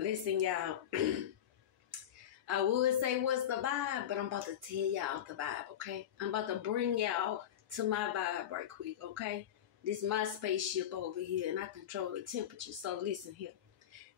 Listen, y'all. I would say what's the vibe, but I'm about to tell y'all the vibe, okay? I'm about to bring y'all to my vibe right quick, okay? This is my spaceship over here, and I control the temperature. So listen here.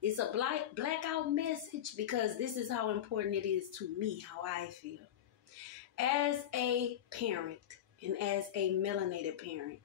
It's a black blackout message because this is how important it is to me, how I feel. As a parent and as a melanated parent,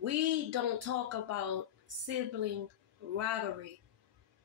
we don't talk about sibling rivalry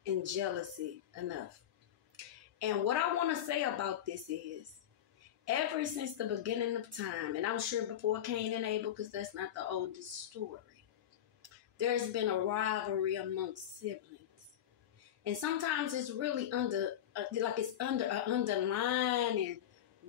and jealousy enough. And what I want to say about this is, ever since the beginning of time, and I'm sure before Cain and Abel, because that's not the oldest story, there's been a rivalry amongst siblings. And sometimes it's really under, uh, like it's under an underlining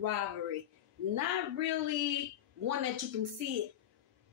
rivalry, not really one that you can see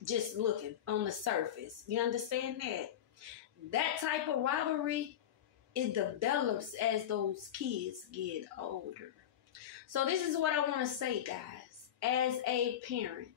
just looking on the surface. You understand that? That type of rivalry, it develops as those kids get older. So this is what I want to say, guys. As a parent,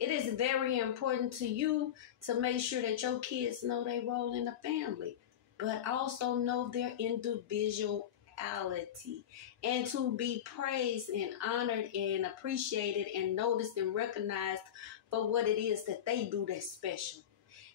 it is very important to you to make sure that your kids know their role in the family, but also know their individuality and to be praised and honored and appreciated and noticed and recognized for what it is that they do that's special.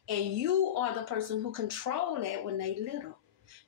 And you are the person who control that when they little.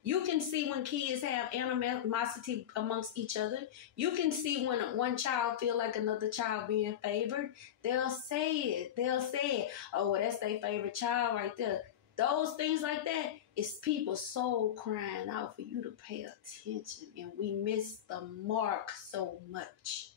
You can see when kids have animosity amongst each other. You can see when one child feel like another child being favored. They'll say it. They'll say it. Oh, well, that's their favorite child right there. Those things like that is people soul crying out for you to pay attention. And we miss the mark so much.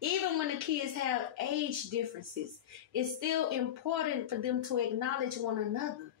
Even when the kids have age differences, it's still important for them to acknowledge one another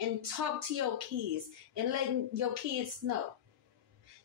and talk to your kids and letting your kids know.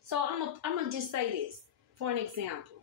So I'm a, I'm gonna just say this for an example.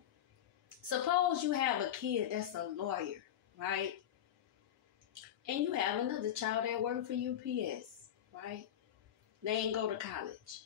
Suppose you have a kid that's a lawyer, right? And you have another child that work for UPS, right? They ain't go to college.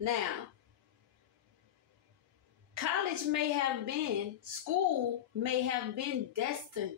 Now, college may have been, school may have been destined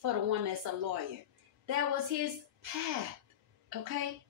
for the one that's a lawyer. That was his path, okay?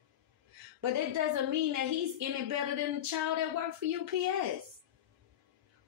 But it doesn't mean that he's any better than the child that worked for UPS.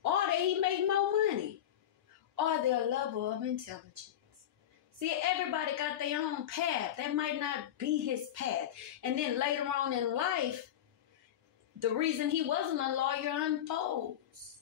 Or that he make more money. Or their level of intelligence. See, everybody got their own path. That might not be his path. And then later on in life, the reason he wasn't a lawyer unfolds.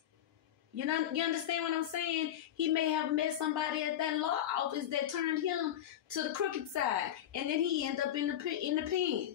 You know, you understand what I'm saying? He may have met somebody at that law office that turned him to the crooked side, and then he end up in the in the pen.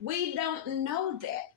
We don't know that.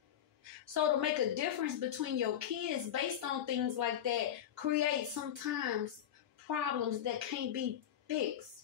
So to make a difference between your kids based on things like that creates sometimes problems that can't be fixed.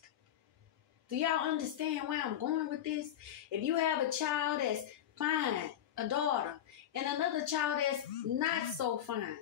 Do y'all understand where I'm going with this? If you have a child that's fine, a daughter, and another child that's not so fine,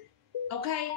Okay?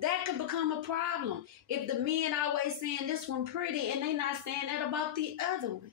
That could become a problem if the men always saying this one pretty and they not saying that about the other one.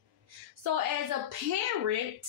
So as a parent,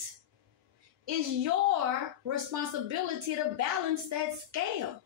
it's your responsibility to balance that scale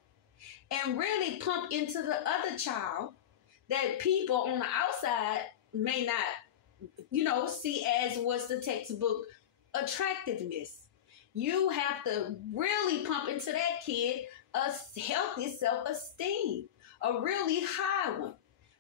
and really pump into the other child that people on the outside may not, you know, see as what's the textbook attractiveness. You have to really pump into that kid a healthy self esteem, a really high one,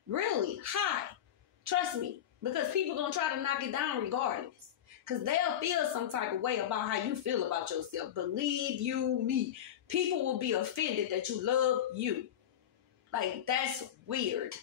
really high. Trust me, because people gonna try to knock it down regardless. Cause they'll feel some type of way about how you feel about yourself. Believe you me, people will be offended that you love you. Like that's weird.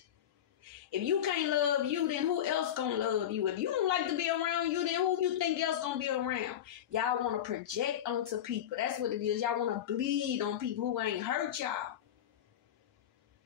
If you can't love you, then who else gonna love you? If you don't like to be around you, then who you think else gonna be around? Y'all wanna project onto people. That's what it is. Y'all wanna bleed on people who ain't hurt y'all.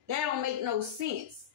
That don't make no sense.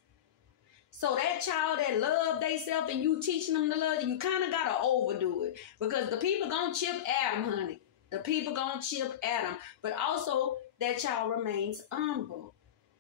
So that child that love theyself and you teaching them to love, you kind of gotta overdo it because the people gonna chip at them, honey. The people gonna chip at them, but also that child remains humble.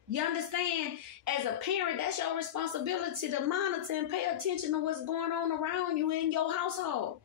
You understand? As a parent, that's your responsibility to monitor and pay attention to what's going on around you in your household.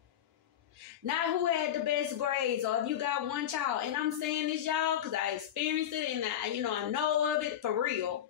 Not who had the best grades or if you got one child. And I'm saying this, y'all, because I experienced it and I, you know, I know of it for real.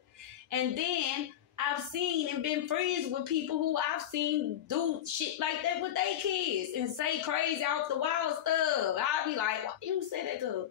And then I've seen and been friends with people who I've seen do shit like that with their kids and say crazy off the wild stuff. I'll be like, why you say that to?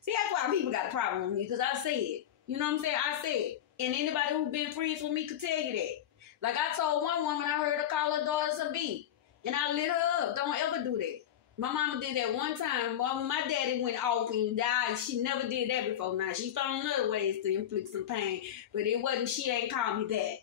See, that's why people got a problem with me because I say it. You know what I'm saying? I said And anybody who been friends with me could tell you that. Like I told one woman, I heard her call her daughters a B. And I lit her up. Don't ever do that. My mama did that one time. When my daddy went off and died, she never did that before. Now she found other ways to inflict some pain, but it wasn't. She ain't called me that.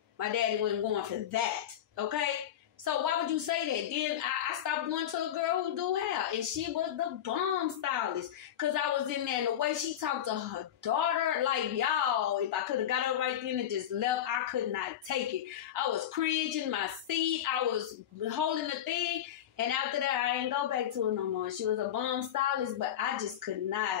My daddy wasn't going for that. Okay. So why would you say that? Then I, I, stopped to a girl who do hair, and she was the bomb stylist. Cause I was in there, and the way she talked to her daughter, like y'all, if I could have got her right then and just left, I could not take it. I was cringing my seat. I was holding the thing, and after that, I ain't go back to her no more. She was a bomb stylist, but I just could not.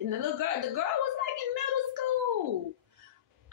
And the little girl, the girl was like in middle school.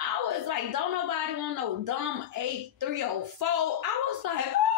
I was like, don't nobody want no dumb 8304. I was like, oh,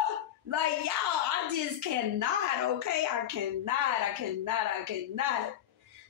like, y'all, I just cannot, okay? I cannot, I cannot, I cannot.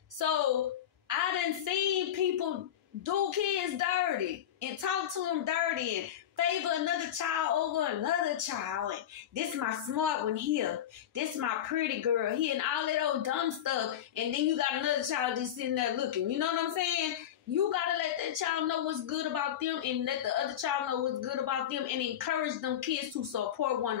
So I done seen people do kids dirty and talk to them dirty and favor another child over another child. And this is my smart one here. This my pretty girl here and all that old dumb stuff. And then you got another child just sitting there looking. You know what I'm saying? You gotta let that child know what's good about them and let the other child know what's good about them and encourage them kids to support one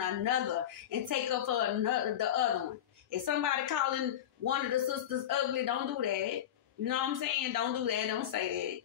another and take up for another the other one. If somebody calling one of the sisters ugly, don't do that. You know what I'm saying? Don't do that. Don't say that.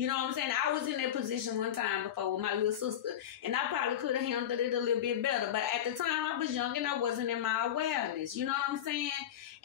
You know what I'm saying? I was in that position one time before with my little sister, and I probably could have handled it a little bit better. But at the time, I was young and I wasn't in my awareness. You know what I'm saying?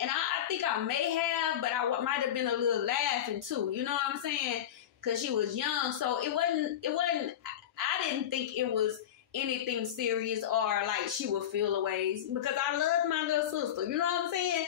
And I, I think I may have, but I might have been a little laughing too. You know what I'm saying? Because she was young, so it wasn't. It wasn't. I didn't think it was anything serious or like she would feel a ways because I loved my little sister. You know what I'm saying?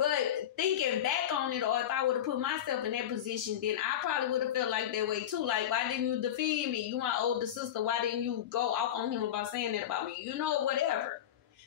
But thinking back on it, or if I would have put myself in that position, then I probably would have felt like that way too. Like, why didn't you defend me? You my older sister. Why didn't you go off on him about saying that about me? You know, whatever.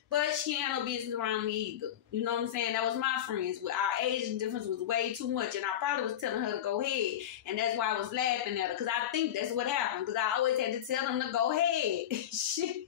But she had no business around me either. You know what I'm saying? That was my friends. Our age difference was way too much, and I probably was telling her to go ahead, and that's why I was laughing at her because I think that's what happened. Because I always had to tell them to go ahead. Shit,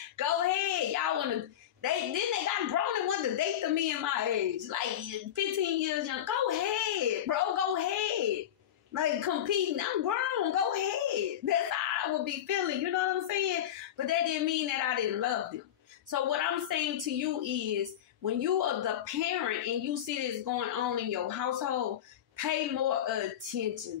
go ahead. Y'all want to they then they got grown and wanted to date the me in my age, like 15 years young. Go ahead, bro. Go ahead. Like competing, I'm grown. Go ahead. That's how I would be feeling. You know what I'm saying? But that didn't mean that I didn't love them. So what I'm saying to you is, when you are the parent and you see this going on in your household, pay more attention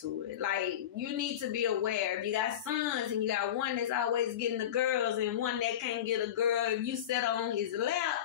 to it. Like you need to be aware. If you got sons and you got one that's always getting the girls and one that can't get a girl, if you sit on his lap,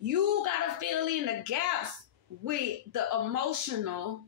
you gotta fill in the gaps with the emotional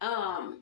um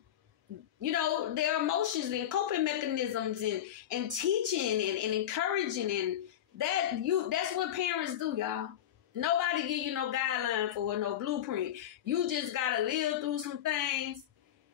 you know their emotions and coping mechanisms and and teaching and, and encouraging and that you that's what parents do y'all Nobody give you no guideline for no blueprint. You just gotta live through some things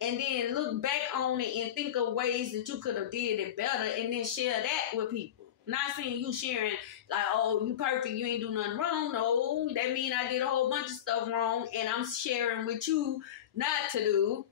and then look back on it and think of ways that you could have did it better and then share that with people. Not saying you sharing like, oh, you perfect, you ain't do nothing wrong. No, that mean I did a whole bunch of stuff wrong and I'm sharing with you not to do.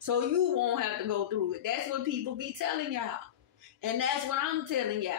So you won't have to go through it. That's what people be telling y'all. And that's what I'm telling y'all.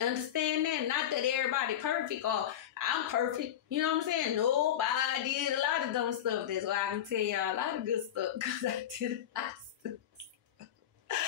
Understand that? Not that everybody perfect or I'm perfect. You know what I'm saying? Nobody did a lot of dumb stuff. That's why I can tell y'all a lot of good stuff because I did a lot of stuff.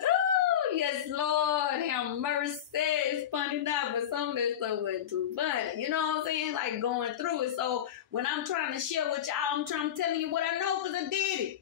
oh, yes, Lord, have mercy. It's funny now, but some of that stuff wasn't too funny. You know what I'm saying? Like going through it. So when I'm trying to share with y'all, I'm trying to tell you what I know because I did it.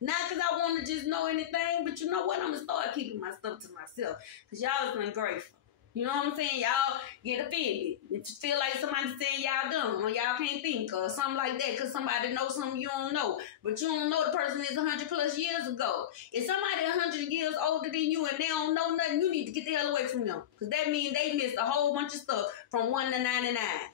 Not because I want to just know anything, but you know what? I'm going to start keeping my stuff to myself because y'all been grateful. You know what I'm saying? Y'all get offended. It feel like somebody saying y'all dumb or y'all can't think or something like that because somebody knows something you don't know. But you don't know the person is 100 plus years ago. If somebody 100 years older than you and they don't know nothing, you need to get the hell away from them. Because that means they missed a whole bunch of stuff from 1 to 99.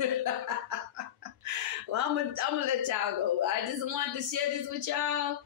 well, I'm going I'm to let y'all go. I just wanted to share this with y'all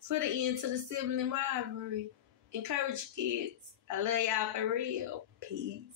for the end to the sibling rivalry. Encourage kids. I love y'all for real. Peace.